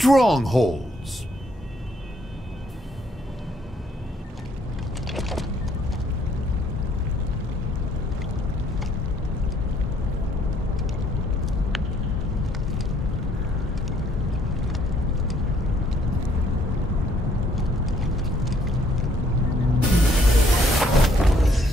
Strongholds.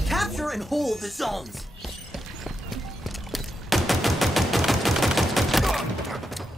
Capture and hold the zones.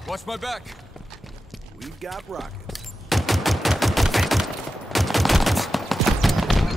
Watch my back. We've got rockets.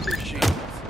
Grenade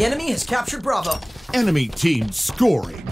The enemy has captured Bravo. Enemy team scoring.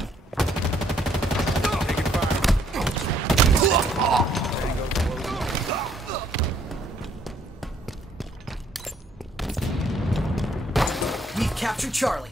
We've captured Charlie.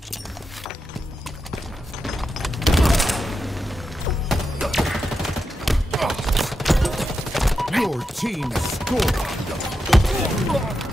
Your team scoring.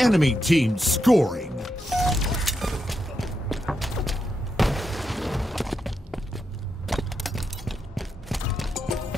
Enemy team scoring.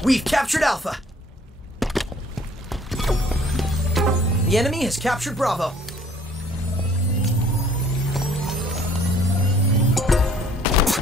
We've captured Alpha. The enemy has captured Bravo.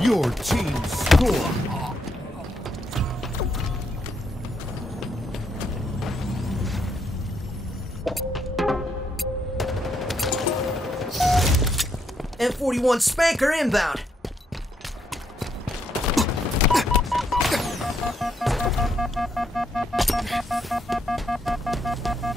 Your team scoring. M41 SPNKr inbound.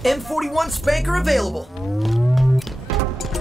M41 SPNKr available.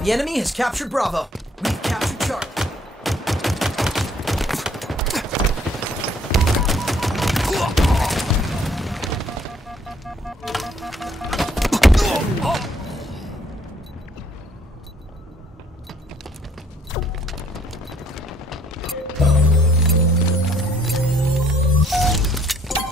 The enemy has captured Bravo.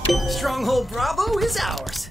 Stronghold Bravo is ours.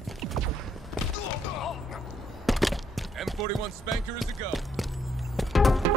M41 SPNKr is a go.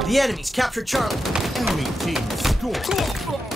The enemy's captured Charlie. Enemy team scoring.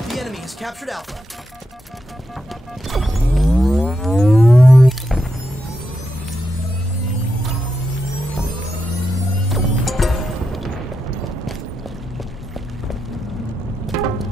The enemy has captured Alpha.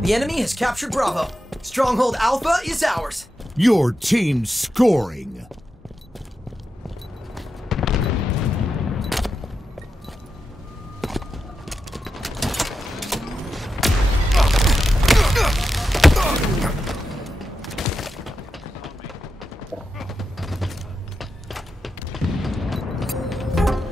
The enemy has captured Bravo. Stronghold Alpha is ours. Your team scoring.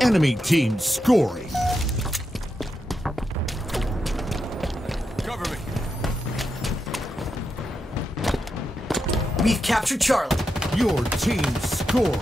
Enemy team scoring. We've captured Charlie. Your team scoring.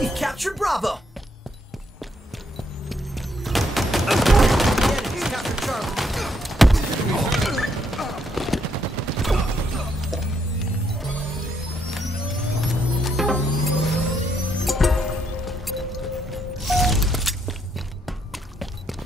We've captured Bravo.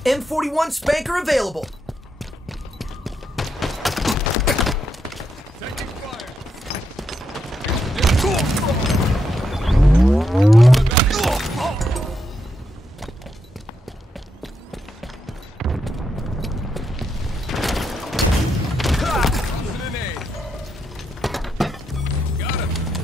M41 SPNKr available.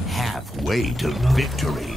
Halfway to victory.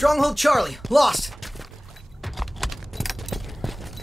Stronghold Charlie, lost.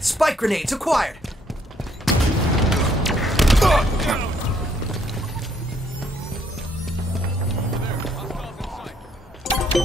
Spike grenades acquired.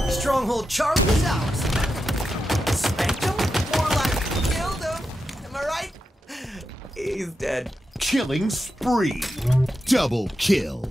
Stronghold Charlie is ours. Spanked him? More like killed him. Am I right? He's dead. Killing spree. Double kill.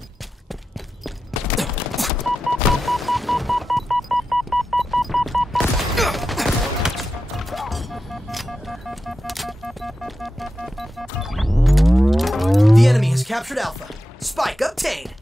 The enemy has captured Alpha. Spike obtained.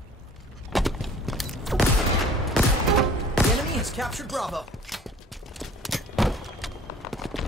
The enemy has captured Bravo.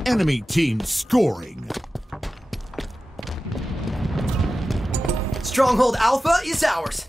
Enemy team scoring. Stronghold Alpha is ours.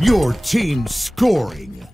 Your team scoring.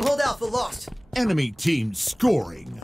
Stronghold Alpha lost. Enemy team scoring.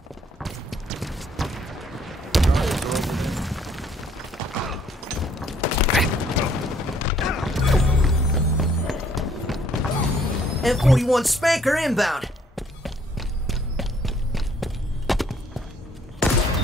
M41 SPNKr inbound.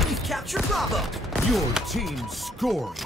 We've captured Bravo. Your team scoring.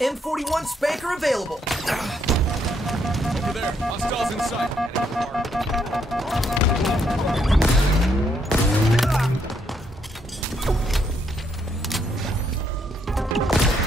M41 SPNKr available. Over there. Hostiles in sight.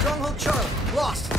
Stronghold Charlie lost.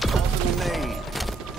Toss a nade.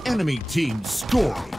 Enemy team scoring.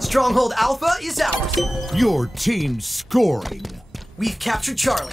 Stronghold Alpha is ours. Your team scoring. We've captured Charlie.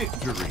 Victory.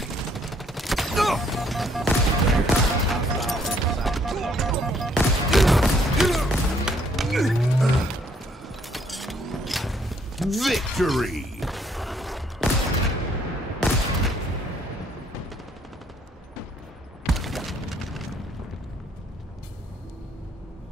Victory.